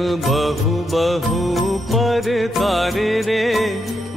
बहु बहु पर तारे रे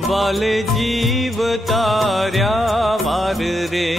बाल जीव तार्या वार रे।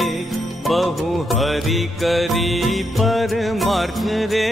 बहु हरि करी परमार्थ रे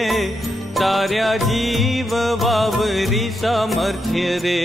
तार्या जीव वावरी सामर्थ्य रे।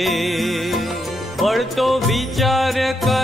रेतो विचार कर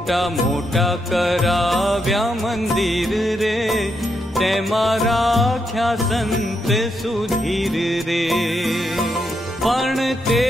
મોટા મોટા કરાવ્યા મંદિર રે તેમાં રાખ્યા સંત સુધીર રે પણ તે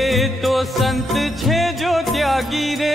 તો સંત છે જો ત્યાગી રે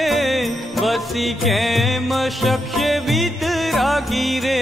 બસી કેમ શક્ય વિતરાગી રે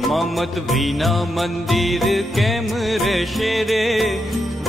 મમત વિના મંદિર કેમ રહેશે રે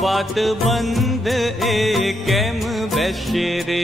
વાત બંધ એ કેમ બેસે રે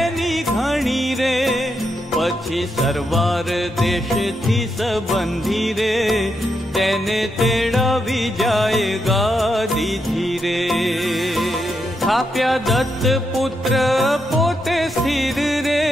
પછી સરવાર દેશથી સંબંધી રે તેને તેડાવી જાય ગાદી ધીરે થાપ્યા દત્ત પુત્ર પોતે સ્થિર રે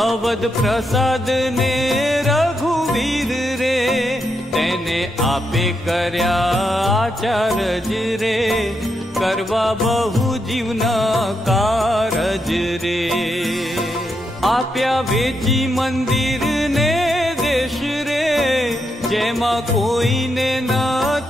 અવધ પ્રસાદ ને રઘુવીર રે તેને આપે કર્યા આચારજ રે કરવા બહુ જીવના કારજ રે આપ્યા વેચી મંદિર ને દેશ રે જેમાં કોઈને ન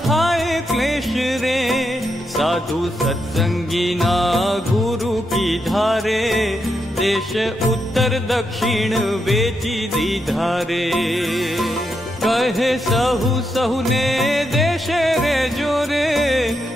થાય ક્લેશ રે સાધુ સત્સંગીના ગુરુ કીધા રે દેશ ઉત્તર દક્ષિણ વેચી દીધા રે કહે સહુ સહુને દેશે રે જોરે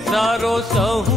સારો સહુને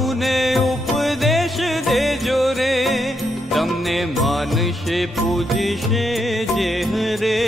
પૂજશે જે રે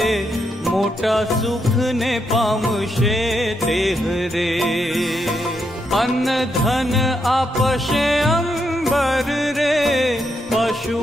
મોટા સુખને પામશે તે રે અન્ન ધન આપશે અંબર રે પશુ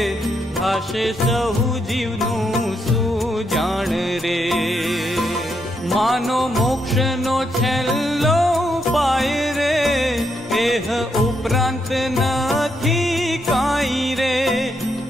થાશે સહુ જીવનું સુજાણ રે માનો મોક્ષનો છેલ્લો ઉપાય રે એહ ઉપરાંત નથી કાંઈ રે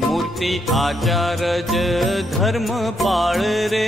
મૂર્તિ આચાર જ ધર્મ પાળ રે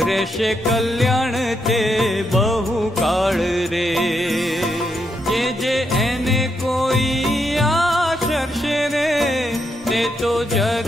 રેશે કલ્યાણ તે બહુ કાળ રે જે જે એને કોઈ આશરશે રે તે તો જરૂર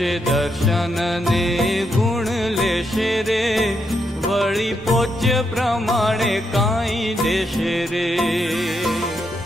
કરશે દર્શન ને ગુણ લેશે રે. વળી પોચ્ય પ્રમાણે કાંઈ દેશે રે.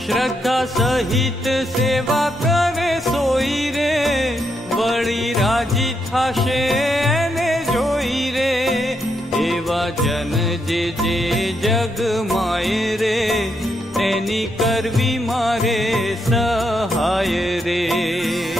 શ્રદ્ધા સહિત સેવા કરે સોઈ રે. વળી રાજી થશે એને જોઈ રે. એવા જન જે જે જગ માય રે, તેની કરવી મારે સહાય રે.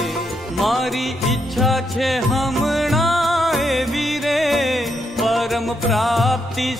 हम एम प्राप्ति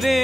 રે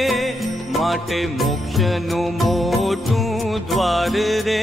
માટે મોક્ષનું મોટું દ્વાર રે